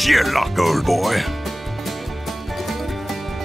Sheer luck, old boy.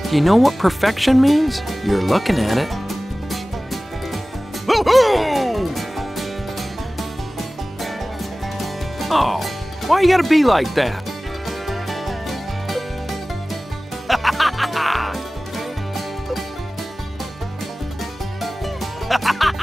You know what perfection means? You're looking at it. Woohoo! Oh, why you gotta be like that?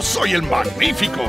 Soy el magnífico.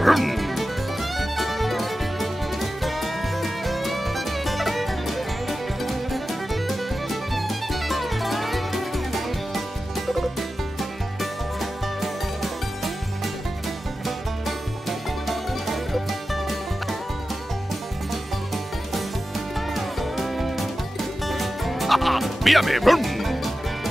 Mírame.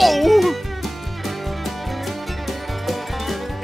Oh!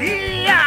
Yeah!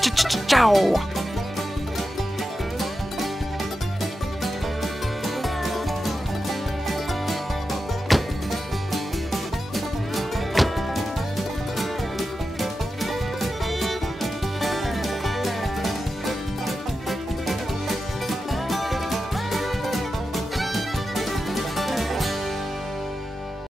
Ch-ch-chow!